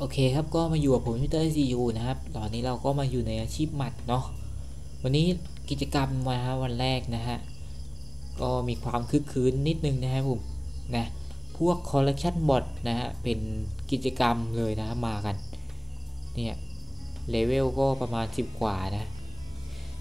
โอเคครับก็มาอยู่กับผมพีเตอร์ซียูนะครับตอนนี้เราก็มาอยู่ในอาชีพหมัดเนาะวันนี้กิจกรรมมาวันแรกนะฮะก็มีความคึกครื้นนิดนึงนะครับผมนะพวกคอลเลกชันบอทนะฮะเป็นกิจกรรมเลยนะมากันเนี่ยเลเวลก็ประมาณ 10 กว่านะ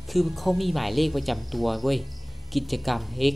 คือเขามีหมายเลขประจำตัวเว้ย กิจกรรม x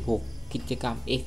66กิจกรรม x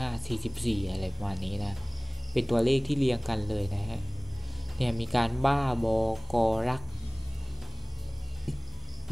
55 44 อะไรประมาณนี้นะ เป็นตัวเลขที่เรียงกันเลยนะฮะ เนี่ยมีการบ้าบอกอรัก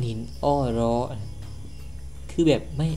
นินอ้อรอคือแบบไม่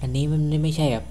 อันนี้มันไม่ใช่แบบ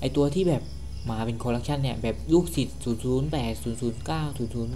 ไอตัวที่แบบมาเป็นคอลเลคชันเนี่ย แบบลูกศิษย์0 0 8 0 0 9 0 0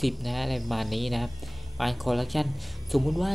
10นะอะไรประมาณนี้นะครับมาคอลเลคชันสมมุติว่า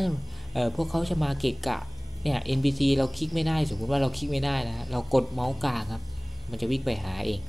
เออพวกเขาจะมาเกะกะเนี่ย NPC เราคลิกไม่ได้ สมมุติว่าเราคลิกไม่ได้นะเรากดเมาส์กลางครับ มันจะวิ่งไปหาเอง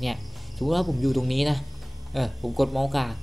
เนี่ย สมมติว่าผมอยู่ตรงนี้นะ เออผมกดเมาส์กลาง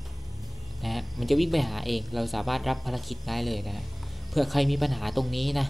นะฮะมันจะวิ่งไปหาเองเราสามารถรับภารกิจได้เลยนะเผื่อใครมีปัญหาตรงนี้นะ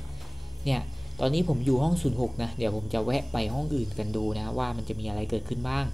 เนี่ยตอนนี้ผมอยู่ห้อง 06 นะ เดี๋ยวผมจะแวะไปห้องอื่นกันดูนะว่ามันจะมีอะไรเกิดขึ้นบ้าง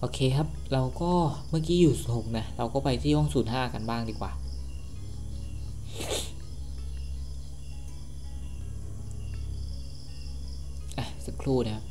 โอเคครับ เราก็เมื่อกี้อยู่ 06 นะ เราก็ไปที่ห้อง 05 กันบ้างดีกว่า อะ สักครู่นะครับ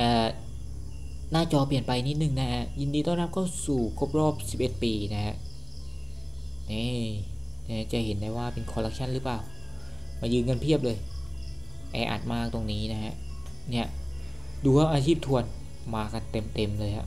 อะ หน้าจอเปลี่ยนไปนิดนึงนะฮะยินดีต้อนรับเข้าสู่ครบรอบ 11 ปีนะฮะนี่นะจะเห็นได้ว่าเป็นคอลเลคชันหรือเปล่า มายืนกันเพียบเลยแออัดมากตรงนี้นะฮะเนี่ยดูว่าอาชีพทวนมากันเต็มๆเลยฮะ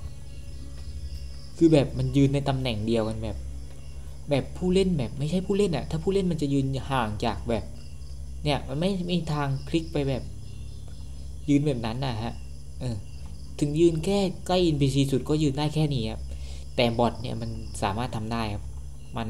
คือแบบมันยืนในตำแหน่งเดียวกันแบบ แบบผู้เล่นแบบไม่ใช่ผู้เล่นอะถ้าผู้เล่นมันจะยืนห่างจากแบบเนี่ยมันไม่มีทางคลิกไปแบบ ยืนแบบนั้นนะฮะเออ ถึงยืนแค่ใกล้ NPC สุดก็ยืนได้แค่นี้ครับแต่บอทเนี่ยมันสามารถทำได้ครับ มัน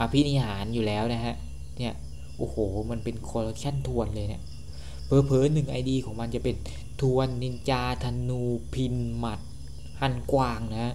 อภินิหารอยู่แล้วนะฮะ เนี่ย โอ้โห มันเป็นคอลเลคชันทวนเลยเนี่ยเพอเพอหนึ่งไอดีของมันจะเป็นทวนนินจาธนูพินหมัดหันกวางนะฮะ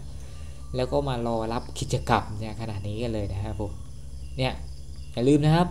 แล้วก็มารอรับกิจกรรมเนี่ยขนาดนี้กันเลยนะครับผม เนี่ย อย่าลืมนะครับ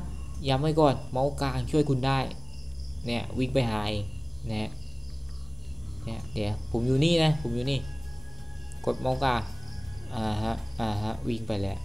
ย้ำไว้ก่อน เมาส์กลางช่วยคุณได้ เนี่ย วิ่งไปหาเองนะฮะ เนี่ยเดี๋ยวผมอยู่นี่นะผมอยู่นี่ กดเมาส์กาอ่าฮะอ่าฮะวิ่งไปแล้ว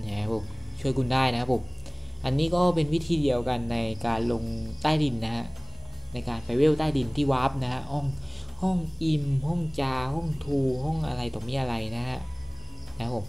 เนี่ยครับผมช่วยคุณได้นะครับผมอันนี้ก็เป็นวิธีเดียวกันในการลงใต้ดินนะฮะในการไปเวลใต้ดินที่วาร์ปนะฮะห้องห้องอิมห้องจาห้องทูห้องอะไรต่อมีอะไรนะฮะนะครับผม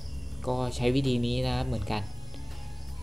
ก็ใช้วิธีนี้นะเหมือนกัน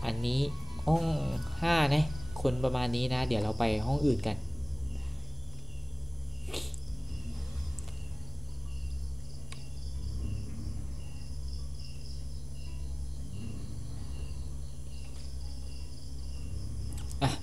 อันนี้ห้อง5นะคนประมาณนี้นะ เดี๋ยวเราไปห้องอื่นกัน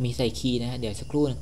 มีใส่คีย์นะเดี๋ยวสักครู่นึง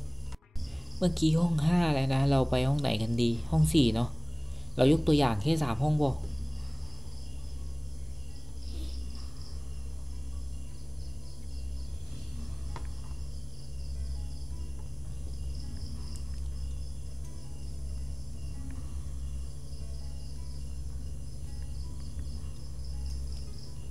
เมื่อกี้ห้อง 5 แล้วนะ เราไปห้องไหนกันดี ห้อง 4 เนาะเรายกตัวอย่างแค่3ห้องพอ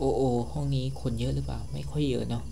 โอ้โอห้องนี้คนเยอะหรือเปล่า ไม่ค่อยเยอะเนาะ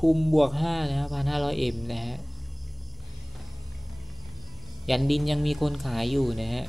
คุมบวก5นะครับพันห้าร้อยเอ็มนะฮะยันดินยังมีคนขายอยู่นะฮะ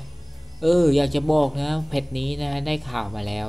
เอออยากจะบอกนะเพจนี้นะได้ข่าวมาแล้ว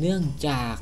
เนื่องจาก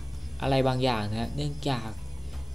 อะไรบางอย่างนะเนื่องจาก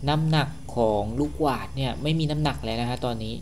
น้ำหนักของลูกวาดเนี่ยไม่มีน้ำหนักแล้วนะฮะตอนนี้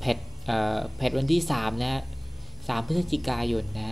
เพจเอ่อเพจวันที่3นะ3พฤศจิกายนนะ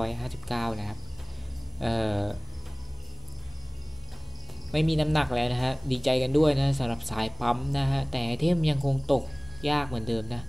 2559 นะครับเอ่อ ไม่มีน้ำหนักแล้วนะฮะดีใจกันด้วยนะสำหรับสายปั๊มนะฮะแต่ไอเทมยังคงตกยากเหมือนเดิมนะ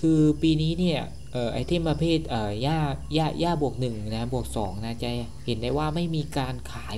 คือปีนี้เนี่ยออไอเทมประเภทเอ่อหญ้าหญ้าหญ้าบวกหนึ่งนะบวกสองนะจะเห็นได้ว่าไม่มีการขาย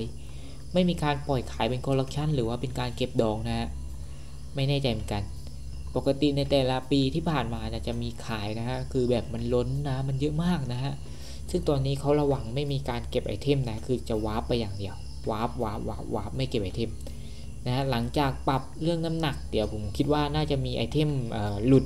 ไม่มีการปล่อยขายเป็นคอลเลคชันหรือว่าเป็นการเก็บดองนะฮะไม่แน่ใจเหมือนกัน ปกติในแต่ละปีที่ผ่านมาจะจะมีขายนะฮะคือแบบมันล้นนะมันเยอะมากนะฮะซึ่งตอนนี้เขาระวังไม่มีการเก็บไอเทมนะคือจะวาร์ปไปอย่างเดียว วาร์ปวาร์ปวาร์ปวาร์ปไม่เก็บไอเทมนะฮะหลังจากปรับเรื่องน้ำหนักเดี๋ยวผมคิดว่าน่าจะมีไอเทมหลุด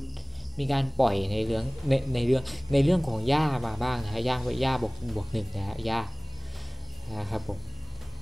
มีการปล่อยในเรื่องในในเรื่องในเรื่องของหญ้ามาบ้างนะฮะหญ้าหญ้าบวกบวกหนึ่งนะฮะหญ้านะครับผม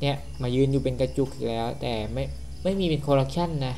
เนี่ยมายืนอยู่เป็นกระจุกอีกแล้ว แต่ไม่ไม่มีเป็นคอลเลคชันนะ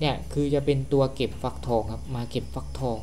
เนี่ยคือจะเป็นตัวเก็บฟักทองครับมาเก็บฟักทอง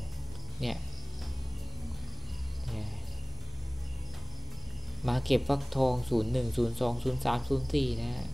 เนี่ย มาเก็บฟักทอง 01 02 03 04 นะฮะ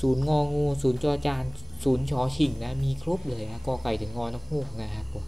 ศูนย์งองูศูนย์จอจานศูนย์ชอชิงนะ มีครบเลยนะกอไก่ถึงงอนกฮูกนะครับม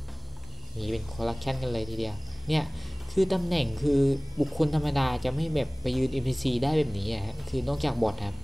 มีเป็นคอลเลคชันกันเลยทีเดียว เนี่ย คือตำแหน่งคือบุคคลธรรมดาจะไม่แบบไปยืน NPC ได้แบบนี้อะฮะคือนอกจากบอทครับ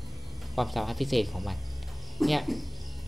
ความสามารถพิเศษของมัน เนี่ย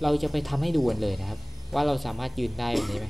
เราจะไปทำให้ดูกันเลยนะครับ ว่าเราสามารถยืนได้แบบนี้ไหม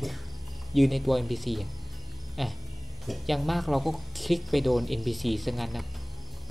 ยืนในตัว NPC อะ อย่างมากเราก็คลิกไปโดน NPC ซะงั้นนะ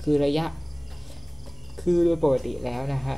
คือระยะ คือโดยปกติแล้วนะฮะ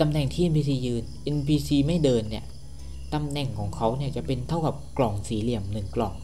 ตำแหน่งที่ NPC ยืน NPC ไม่เดินเนี่ย ตำแหน่งของเขาเนี่ยจะเป็นเท่ากับกล่องสี่เหลี่ยมหนึ่งกล่อง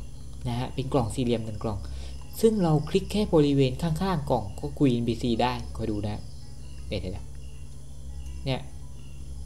นะฮะ เป็นกล่องสี่เหลี่ยมหนึ่งกล่อง ซึ่งเราคลิกแค่บริเวณข้างๆกล่องก็คุย NPC ได้คอยดูนะเดี๋ยวเนี่ย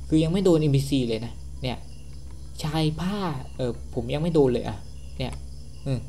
คือยังไม่โดน NPC เลยนะ เนี่ยชายผ้า เออผมยังไม่โดนเลยอะ เนี่ยอืม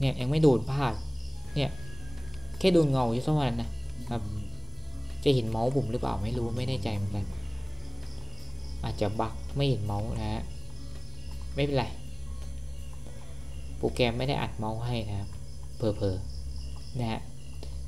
เนี่ยยังไม่โดนผ้าเนี่ย แค่โดนเงาเท่านั้นนะครับ จะเห็นเมาส์ผมหรือเปล่าไม่รู้ไม่แน่ใจเหมือนกัน อาจจะบักไม่เห็นเมาส์นะฮะไม่เป็นไรโปรแกรมไม่ได้อัดเมาส์ให้นะครับเพอเพอๆนะฮะ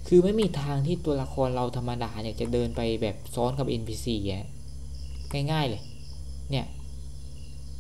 คือไม่มีทางที่ตัวละครเราธรรมดาเนี่ยจะเดินไปแบบซ้อนกับ NPC อะง่ายๆเลย เนี่ย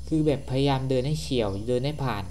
คือแบบพยายามเดินให้เฉียว เดินให้ผ่าน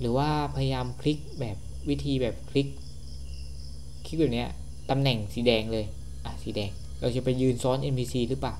หรือว่าพยายามคลิกแบบวิธีแบบคลิก คลิกแบบเนี้ยตำแหน่งสีแดงเลย อะ สีแดง เราจะไปยืนซ้อน NPC หรือเปล่า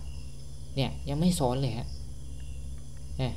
เนี่ย ยังไม่ซ้อนเลยฮะ เนี่ย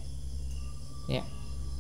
เนี่ย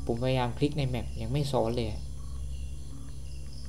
ผมพยายามคลิกใน map ยังไม่ซ้อนเลย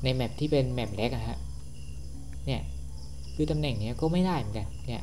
ใน map ที่เป็น map เล็กอะฮะ เนี่ย คือตำแหน่งเนี้ยก็ไม่ได้เหมือนกัน เนี่ย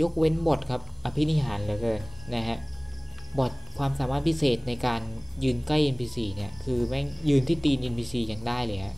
ยกเว้นบอทครับ อภินิหารเหลือเกินนะฮะ บอทความสามารถพิเศษในการยืนใกล้ NPC เนี่ยคือแม่งยืนที่ตีน NPC ยังได้เลยฮะ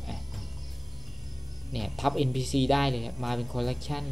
เนี่ยทับ NPC ได้เลยมาเป็นคอลเลกชัน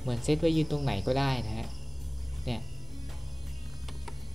เหมือนเซตไว้ยืนตรงไหนก็ได้นะฮะเนี่ย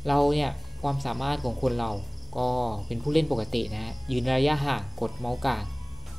เราเนี่ยความสามารถของคนเราก็เป็นผู้เล่นปกตินะฮะยืนระยะห่างกดเมาส์กลาง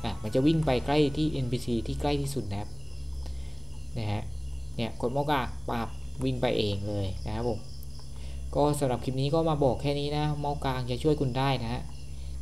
อะมันจะวิ่งไปใกล้ที่ NPC ที่ใกล้ที่สุดนะครับนะฮะเนี่ยกดเมาส์กลางปาบวิ่งไปเองเลยนะครับผม ก็สำหรับคลิปนี้ก็มาบอกแค่นี้นะเมาส์กลางจะช่วยคุณได้นะฮะ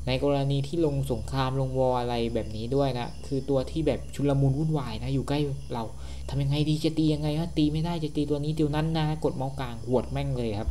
ในกรณีที่ลงสงครามลงวอลอะไรแบบนี้ด้วยนะ คือตัวที่แบบชุลมุนวุ่นวายนะ อยู่ใกล้เราทำยังไงดีจะตียังไงฮะตีไม่ได้จะตีตัวนี้ตัวนั้นนะ กดเมาส์กลางหวดแม่งเลยครับ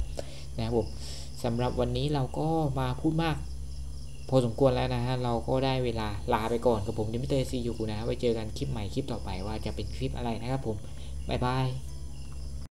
นะครับผมสำหรับวันนี้เราก็มาพูดมาก พอสมควรแล้วนะฮะ เราก็ได้เวลาลาไปก่อนกับผมดิมิเตอร์ซีอยู่นะไว้เจอกันคลิปใหม่คลิปต่อไปว่าจะเป็นคลิปอะไรนะครับผม บ๊ายบาย